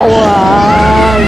โอ้ย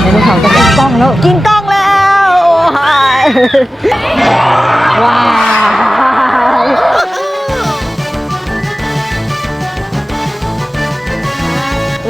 ไดโนเสาร์จะกินกล้องแล้ว กินกล้องแล้วโอ้ยว้าว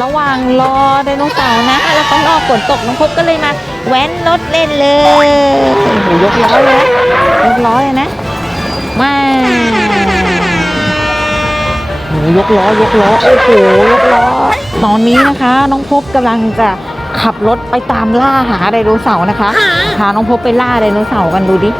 ระหว่างรอไดโนเสาร์นะแล้วข้างนอกฝนตกน้องพบก็เลยมาแว้นรถเล่นเลยโอ้ยกล้อเลยยกล้อเลยนะมาโอ้ยกล้อยกล้อโอ้โหยกล้อ ตอนนี้นะคะน้องพบกำลังจะขับรถไปตามล่าหาไดโนเสาร์นะคะพาน้องพบไปล่าไดโนเสาร์กันดูดิ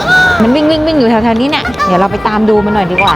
มันวิ่งวิ่งวิ่งอยู่แถวๆนี้เนี่ย เดี๋ยวเราไปตามดูมันหน่อยดีกว่า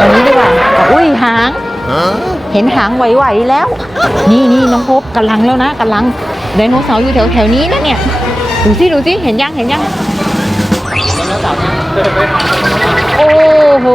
อันนี้ดีกว่าอุ้ยหาง เห็นหางไหวๆแล้ว นี่นี่น้องพบกำลังแล้วนะกำลังไดโนเสาร์อยู่แถวแถวๆนี้นะเนี่ย ดูสิดูสิเห็นยังเห็นยังโอ้โห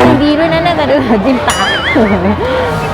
ใจดีด้วยนะเนี่ยแต่เดือดจิ้มตา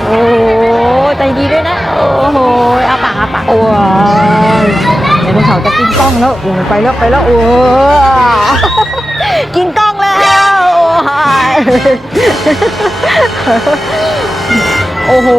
โอ้ใจดีด้วยนะ โอ้โหอาปากอาปากโอ้ยไดโนเสาร์จะกินกล้องแล้วโอ้ยไปแล้วไปแล้วโอ้ยกินกล้องแล้วโอ้ยโอ้โห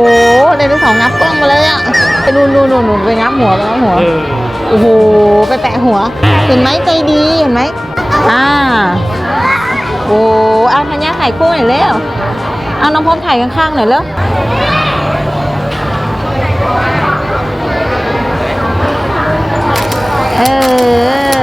ไดโนเสาร์งับกล้องมาเลยอะไปนู่นนู่นนู่นนู่นไปงับหัวไปงับหัวโอ้โหไปแปะหัว เห็นไหมใจดีเห็นไหมอ่า โอ้เอาธัญญาถ่ายคู่หน่อยเร็วเอาน้องพบถ่ายข้างๆหน่อยเร็วเอ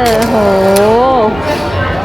อโห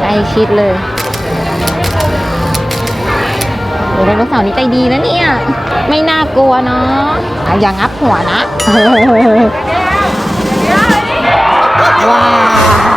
ใกล้ชิดเลยโอ้ไดโนเสาร์นี่ใจดีนะเนี่ย ไม่น่ากลัวเนาะอย่างับหัวนะ ว้าว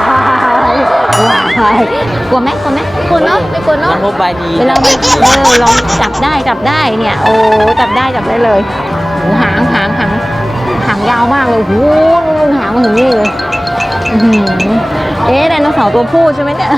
กลัวไหมกลัวไหมกลัวเนาะไม่กลัวเนาะน้องพบใบดีเวลามันเออลองจับได้จับได้เนี่ยโอ้จับได้จับได้เลยโอ้หางหางหางหางยาวมากเลยโอ้โหนู่นหางมาถึงนี่เลยอื้อหือเอ๊ะไดโนเสาร์ตัวผู้ใช่ไหมเนี่ย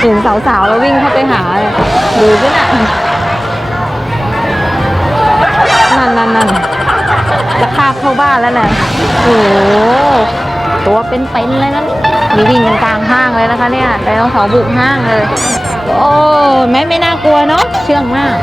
เห็นสาวๆแล้ววิ่งเข้าไปหาเลยดูสิน่ะนั่นนั่นนั่นจะคาบเข้าบ้านแล้วน่ะโอ้โห ตัวเป็นๆเลยนะนี่วิ่งกันกลางห้างเลยนะคะเนี่ยไดโนเสาร์บุกห้างเลย โอ้แม่ไม่น่ากลัวเนาะเชื่องมาก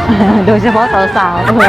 โดยเฉพาะสาวๆโอ้โห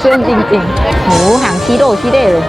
เชื่องจริงๆโหหางชี้โดชี้เด้เลย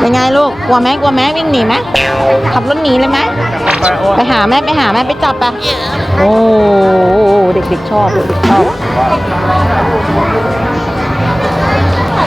เป็นไงลูกกลัวไหมกลัวไหมวิ่งหนีไหมขับรถหนีเลยไหมไปหาแม่ไปหาแม่ไปจับปะโอ้เด็กๆชอบเด็กๆชอบ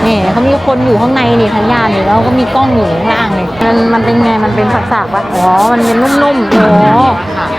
นี่เขามีคนอยู่ข้างในนี่ทัญญานี่แล้วก็มีกล้องอยู่ข้างล่างนี่มันมันเป็นไงมันเป็นสักๆปะอ๋อมันเป็นนุ่มๆอ๋อ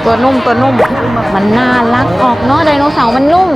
ตัวนุ่มตัวนุ่ม มันน่ารักออกเนาะไดโนเสาร์มันนุ่ม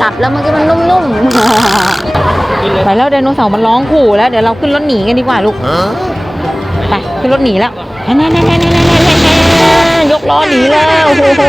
จับแล้วมันก็มันนุ่มๆไปแล้วไดโนเสาร์มันร้องขู่แล้วเดี๋ยวเราขึ้นรถหนีกันดีกว่าลูกไปขึ้นรถหนีแล้วแน่แน่แน่แน่แน่แน่แน่ยกล้อหนีแล้วโอ้โห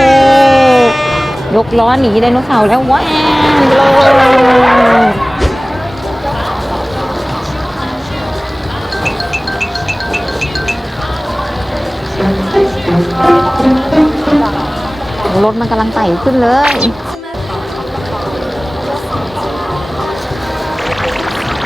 ยกล้อหนีไดโนเสาร์แล้วว้าว รถมันกำลังไต่ขึ้นเลย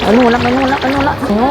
ไปนู่นแล้วไปนู่นแล้วไปนู่นแล้วโอ้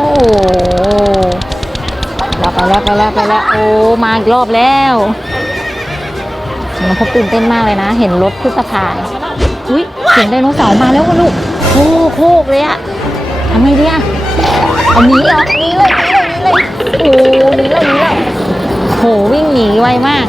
เราไปแล้วไปแล้วไปแล้วโอ้มาอีกรอบแล้วมันพบตื่นเต้นมากเลยนะ เห็นรถขึ้นสะพานอุ้ยเสียงไดโนเสาร์มาแล้วลูกโอ้โคกเลยอะทำไงดีอะอาหนีเหรอนีเลยนี้เลยนี้เลยโอ้นีเลยนีเลย โหวิ่งหนีไวมาก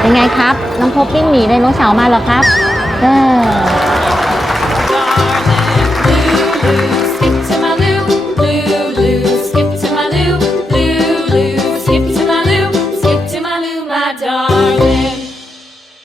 เป็นไงครับ น้องพบวิ่งหนีไดโนเสาร์มาหรอครับ เออ